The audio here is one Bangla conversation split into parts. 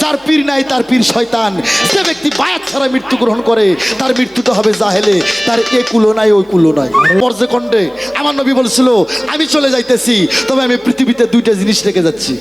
যার পীর নাই, তার পীর শয়তান। সে ব্যক্তি বায়াত ছাড়া মৃত্যু গ্রহণ করে, তার মৃত্যুটা হবে জাহেলে। তার এ কুলো নাই, ওই কুলো নাই। পর্যকণ্ডে আমার নবী বলছিল, আমি চলে যাইতেছি, তবে আমি পৃথিবীতে দুইটা জিনিস রেখে যাচ্ছি।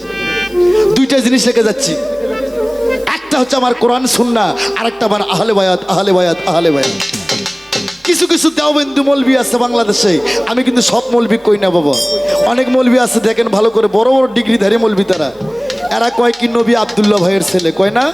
দুইটা জিনিস রেখে যাচ্ছি। একটা হচ্ছে আমার কোরআন সুন্না আর একটা আমার আহলে বায়াত আহলে বায়াত আহলে বায়াত। কিছু কিছু দেওবন্দু মলবি আছে বাংলাদেশে। আমি কিন্তু সব মলবি কই না, বাবা? অনেক মলবি আছে, দেখেন ভালো করে, বড় বড় ডিগ্রিধারী মলবি তারা। এরা কয় কি নবী আবদুল্লাহ ভাইয়ের ছেলে, কয় না?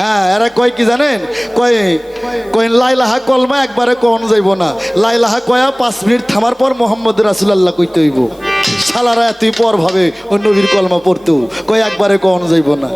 হ্যাঁ এরা কয় কি জানেন? কয় কয়, লাইলাহা কলমা একবারে কন যাইব না। লাইলাহা কয়া পাঁচ মিনিট থামার পর মোহাম্মদ রাসুলাল্লাহ কইতে হইব। সালারা এতই পর ভাবে ওই নবীর কলমা পড়তেও, কয়, একবারে কন যাইব না।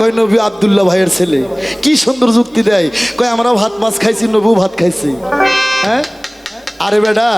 কয়, নবী আবদুল্লাহ ভাইয়ের ছেলে, কি সুন্দর যুক্তি দেয়। কয়, আমরা ভাত মাছ খাইছি নবু ভাত খাইছি। হ্যাঁ? আরে বেডা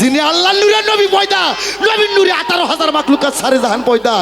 যিনি আল্লাহ নূরের নবী পয়দা নবীর নূরে আঠারো হাজার মাকলুকাত সারে জাহান পয়দা।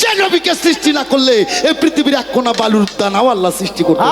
সে নবীকে সৃষ্টি না করলে এই পৃথিবীর এক কোনা বালুর দানাও আল্লাহ সৃষ্টি করতে।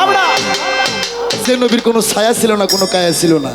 যে নবীর কোনো ছায়া ছিল না কোনো কায়া ছিল না।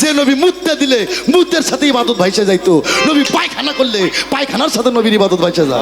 যে নবী মুততে দিলে মুতের সাথে ইবাদত ভাইসে যাইতো। নবী পায়খানা করলে পায়খানার সাথে নবীর ইবাদত ভাইসে যা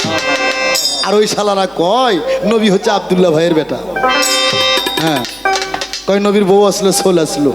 আর ওই শালারা কয় নবী হচ্ছে আবদুল্লাহ ভাইয়ের বেটা। হ্যাঁ। কয় নবীর বউ আসলো সোল আসলো।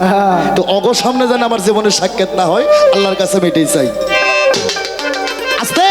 তো অগ সামনে যেন আমার জীবনের সাক্ষাৎ না হয় আল্লাহর কাছে মেটেই চাই। আস্তে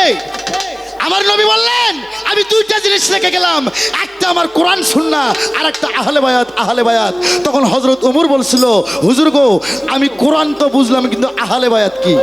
আমার নবী বললেন আমি দুইটা জিনিস রেখে গেলাম। একটা আমার কোরআন শুননা আর একটা আহলে বায়াত আহলে বায়াত। তখন হজরত উমর বলছিল হুজুর গো আমি কোরআন তো বুঝলাম কিন্তু আহলে বায়াত কি?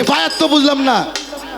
এ বায়াত তো বুঝলাম না।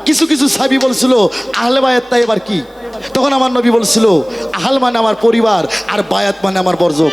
কিছু কিছু সাবি বলছিল আহলে বায়াত তাই এবার কি? তখন আমার নবী বলছিল আহাল মানে আমার পরিবার আর বায়াত মানে আমার বর্জক।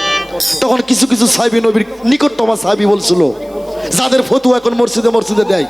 তখন কিছু কিছু সাহাবি নবীর নিকটতম সাহাবি বলছিল, যাদের ফতু এখন মসজিদে মসজিদে দেয়।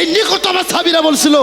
এই নিকটতম সাহাবিরা বলছিল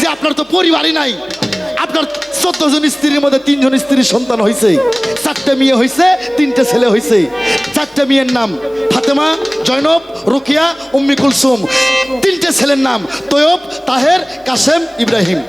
যে, আপনার তো পরিবারই নাই। আপনার চোদ্দ জন স্ত্রীর মধ্যে তিনজন স্ত্রীর সন্তান হয়েছে চারটে মেয়ে হয়েছে তিনটে ছেলে হয়েছে চারটে মেয়ের নাম ফাতেমা, জয়নব, রুকিয়া, উম্মি কুলসুম। তিনটে ছেলের নাম তৈয়ব, তাহের, কাসেম, ইব্রাহিম।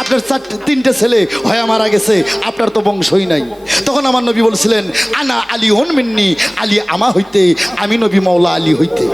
আপনার চারটে তিনটে ছেলে হয়ে মারা গেছে আপনার তো বংশই নাই। তখন আমার নবী বলছিলেন, আনা আলী হন মিন্নি, আলী আমা হইতে, আমি নবী মাওলা আলী হইতে।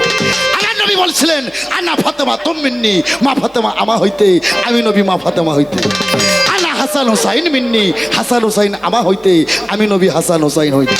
আমার নবী বলছিলেন, আনা ফাতেমা তোম মিন্নি, মা ফাতেমা আমা হইতে, আমি নবী মা ফাতেমা হইতে। আনা হাসান হোসাইন মিন্নি, হাসান হোসাইন আমা হইতে, আমি নবী হাসান হোসাইন হইতে।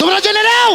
তোমরা জেনে নাও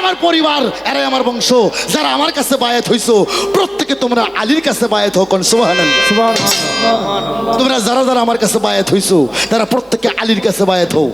আমার পরিবার এরাই আমার বংশ। যারা আমার কাছে বায়াত হইছো প্রত্যেকে তোমরা আলীর কাছে বায়াত হোক সুবহানাল্লাহ। তোমরা যারা যারা আমার কাছে বায়াত হইছো তারা প্রত্যেকে আলীর কাছে বায়াত হও।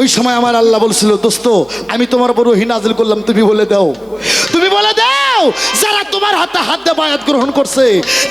ওই সময় আমার আল্লাহ বলছিল দোস্ত আমি তোমার বড় হিনাজিল করলাম তুমি বলে দাও। তুমি দাও। যারা তোমার হাতে হাত দিয়ে বায়াত গ্রহণ করছে,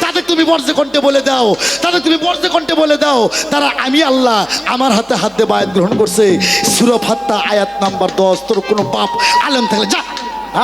তাদের তুমি বর্জে কণ্ঠে বলে দাও। তাদের তুমি বর্জে কণ্ঠে বলে দাও, তারা আমি আল্লাহ আমার হাতে হাত দিয়ে বায়াত গ্রহণ করছে। সুরফ হাত্তা আয়াত নাম্বার দশ, তোর কোনো পাপ আলম থাকলে যা।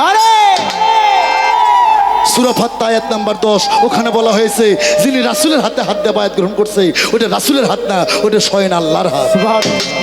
আরে! সুরফাত্তা আয়াত নাম্বার দশ ওখানে বলা হয়েছে যিনি রাসুলের হাতে হাত দিয়ে বায়াত গ্রহণ করছে ওটা রাসুলের হাত না ওটা স্বয়ং আল্লাহর হাত।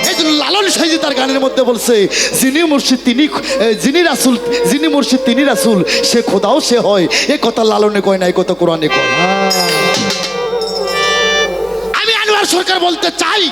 এই জন্য লালন সাইজি তার গানের মধ্যে বলছে যিনি মুর্শিদ তিনি যিনি রাসুল যিনি মুর্শিদ তিনি রাসুল সে খোদাও সে হয়। এ কথা লালনে কয় না এ কথা কোরআনে কয়। আমি আনোয়ার সরকার বলতে চাই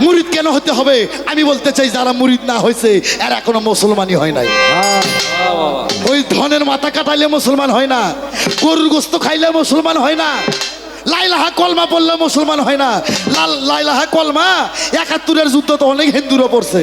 মুরিদ কেন হতে হবে? আমি বলতে চাই যারা মুরিদ না হয়েছে আর এখনও মুসলমানই হয় নাই। ওই ধনের মাথা কাটাইলে মুসলমান হয় না গরুর গোস্ত খাইলে মুসলমান হয় না। লাইলাহা কলমা পড়লে মুসলমান হয় না। লাল, লাইলাহা কলমা, একাত্তরের যুদ্ধ তো অনেক হিন্দুরা পড়ছে।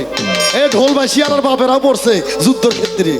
এ ঢোলবাসী আর বাপেরাও পড়ছে যুদ্ধের ক্ষেত্রে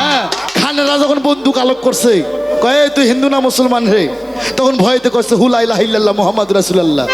হ্যাঁ খানেরা যখন বন্দুক আলোক করছে, কয়ে তুই হিন্দু না মুসলমান রে? তখন ভয়তে করছে হুলাইলাহ ইল্লাল্লাহ মোহাম্মদ রাসুলাল্লাহ।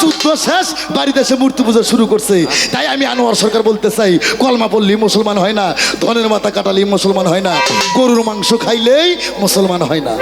যুদ্ধ শেষ, বাড়িতে এসে মূর্তি পূজা শুরু করছে। তাই আমি আনোয়ার সরকার বলতে চাই, কলমা পড়লেই মুসলমান হয় না, ধনের মাথা কাটালেই মুসলমান হয় না, গরুর মাংস খাইলেই মুসলমান হয় না।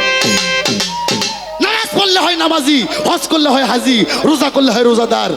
পড়লে হয় নামাজি হজ করলে হয় হাজি রোজা করলে হয় রোজাদার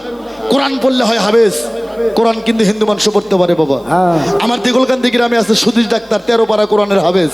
কোরআন পড়লে হয় হাবেজ কোরআন কিন্তু হিন্দু মানুষ পড়তে পারে বাবা। হ্যাঁ। আমার দেগলকান্দি গ্রামে আছে সুদীশ ডাক্তার তেরো পারা কোরআনের হাবেজ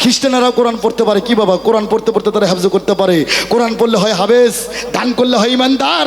খ্রিস্টানেরাও কোরআন পড়তে পারে কি বাবা? কোরআন পড়তে পড়তে তারা হাফজ করতে পারে। কোরআন পড়লে হয় হাবেজ দান করলে হয় ইমানদার।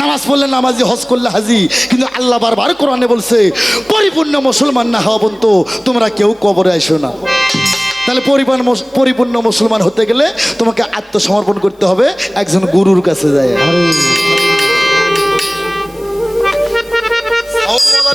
নামাজ পড়লে নামাজি হজ করলে হাজি। কিন্তু আল্লাহ বারবার কোরআনে বলছে পরিপূর্ণ মুসলমান না হওয়া পর্যন্ত তোমরা কেউ কবরে আসো না। তাহলে পরিপূর্ণ পরিপূর্ণ মুসলমান হতে গেলে তোমাকে আত্মসমর্পণ করতে হবে, একজন গুরুর কাছে যায়।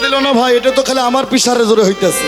দিল না ভাই, এটা তো খালি আমার পিসারে জোরে হইতেছে।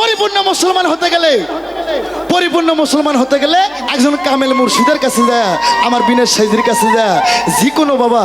পরিপূর্ণ মুসলমান হতে গেলে পরিপূর্ণ মুসলমান হতে গেলে একজন কামেল মুর্শিদের কাছে যায় আমার বিনের সাইজের কাছে যায় যে কোনো বাবা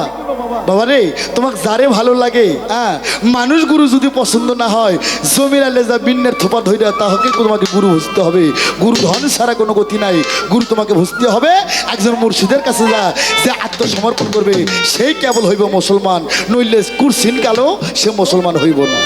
বাবা রে, তোমাকে যারে ভালো লাগে হ্যাঁ মানুষ গুরু যদি পছন্দ না হয়, জমির আলে যা বিন্নের থোপা ধৈরা তাহলে তোমাকে গুরু বুঝতে হবে। গুরু ধন ছাড়া কোনো গতি নাই। গুরু তোমাকে বুঝতে হবে, একজন মুর্শিদের কাছে যা যে আত্মসমর্পণ করবে সেই কেবল হইব মুসলমান, নইলে কুরসিন কালো সে মুসলমান হইব না।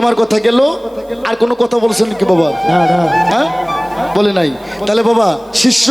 তোমার কথা গেল? আর কোনো কথা বলছেন কি বাবা? হ্যাঁ? বলে নাই। তাহলে বাবা শিষ্য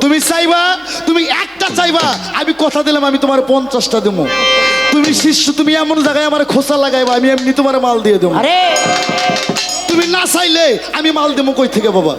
তুমি চাইবা তুমি একটা চাইবা আমি কথা দিলাম আমি তোমার পঞ্চাশটা দেবো তুমি শিষ্য তুমি এমন জায়গায় আমার খোসা লাগাইবা আমি এমনি তোমার মাল দিয়ে দেবো তুমি না চাইলে আমি মাল দেবো কই থেকে বাবা?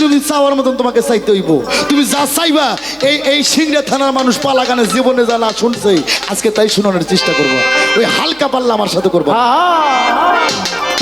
তুমি চাওয়ার মতন তোমাকে চাইতে হইব। তুমি যা চাইবা এই এই সিংড়া থানার মানুষ পালা গানে জীবনে যা না শুনছে আজকে তাই শোনানোর চেষ্টা করব। ওই হালকা পাল্লা আমার সাথে করব।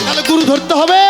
তাহলে গুরু ধরতে হবে।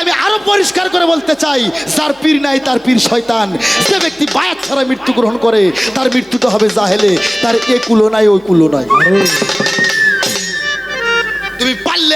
আমি আরও পরিষ্কার করে বলতে চাই যার পীর নাই তার পীর শয়তান। যে ব্যক্তি বায়াত ছাড়া মৃত্যু গ্রহণ করে তার মৃত্যুটা হবে জাহেলে। তার এ কুলো নাই ওই কুলো নাই।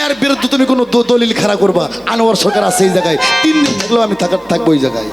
আর বিরুদ্ধে তুমি কোনো দলিল খাড়া করবা। আনোয়ার সরকার আছে এই জায়গায়। তিন দিন থাকলেও আমি থাকার থাকব ওই জায়গায়।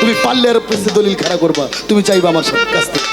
তুমি পারলে আর পেছনে দলিল খাড়া করবা। তুমি চাইবা আমার কাছ থেকে।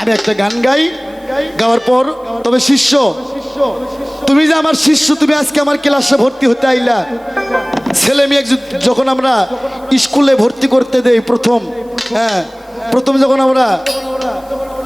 আমি একটা গান গাই। গাওয়ার পর, তবে শিষ্য, তুমি যে আমার শিষ্য, তুমি আজকে আমার ক্লাসে ভর্তি হতে আইলা। ছেলে মেয়ে যখন আমরা স্কুলে ভর্তি করতে দেই প্রথম হ্যাঁ প্রথম যখন আমরা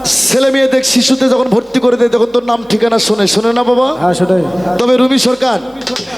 ছেলে মেয়ে দেখ শিশুতে যখন ভর্তি করে দেয় তখন তোর নাম ঠিকানা শোনে। শোনে না বাবা? হ্যাঁ সেটাই তবে রুমি সরকার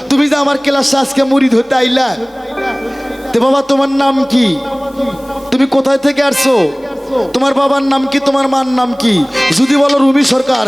তুমি যে আমার ক্লাসে আজকে মুড়ি ধরতে আইলা তে বাবা তোমার নাম কি? তুমি কোথায় থেকে আসছো? তোমার বাবার নাম কি তোমার মার নাম কি? যদি বলো রুমি সরকার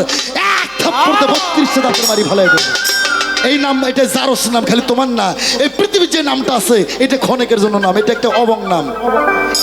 এক থাপ্পড়তে বত্রিশটা দাঁতের মারি ভালো এই নাম, এটা জারস নাম, খালি তোমার না। এই পৃথিবীর যে নামটা আছে, এটা ক্ষণেকের জন্য নাম, এটা একটা অবং নাম।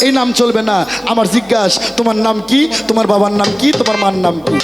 এই নাম চলবে না। আমার জিজ্ঞাস, তোমার নাম কি? তোমার বাবার নাম কি? তোমার মার নাম কি?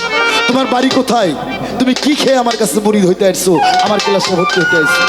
তোমার বাড়ি কোথায়? তুমি কি খেয়ে আমার কাছে মরিদ হইতে আসছো? আমার ক্লাসে ভর্তি হইতে আসছো।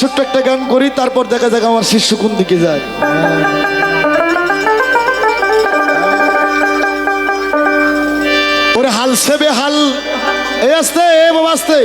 ছোট্ট একটা গান করি, তারপর দেখা যাক আমার শিষ্য কোন দিকে যায়। ওরে হাল সেবে হাল, এই আসতে, এ বাবা আসতে,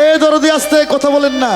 এ দরদি আসতে, কথা বলেন না।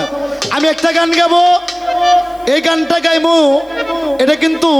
আমি একটা গান গাবো, এই গানটা গাইমু, এটা কিন্তু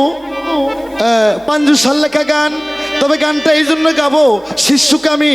পাঞ্জু সাল লেখা গান। তবে গানটা এই জন্য গাবো শিশুকে আমি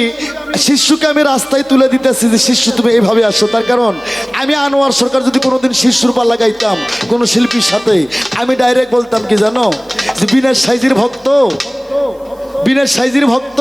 শিশুকে আমি রাস্তায় তুলে দিতেছি যে শিশু তুমি এইভাবে আসো। তার কারণ, আমি আনোয়ার সরকার যদি কোনোদিন শিশুর পাল্লা গাইতাম, কোনো শিল্পীর সাথে, আমি ডাইরেক্ট বলতাম কি জানো? যে বিনাশ সাইজির ভক্ত, বিনের সাইজির ভক্ত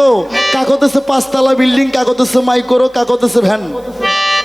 কাকতেছে পাঁচতলা বিল্ডিং কাকতেছে মাইক্রো কাকতেছে ভ্যান।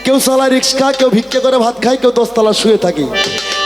কেউ সালা রিক্সা, কেউ ভিক্ষে করে ভাত খায়, কেউ দশতলা শুয়ে থাকে।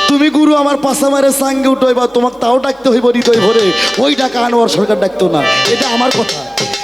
তুমি গুরু, আমার পাশা মারে সাঙ্গে উঠো বা তোমাকে তাও ডাকতে হইব হৃদয় ভরে। ওই ডাকা আনোয়ার সরকার ডাকতো না, এটা আমার কথা।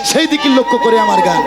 সেই দিকে লক্ষ্য করে আমার গান।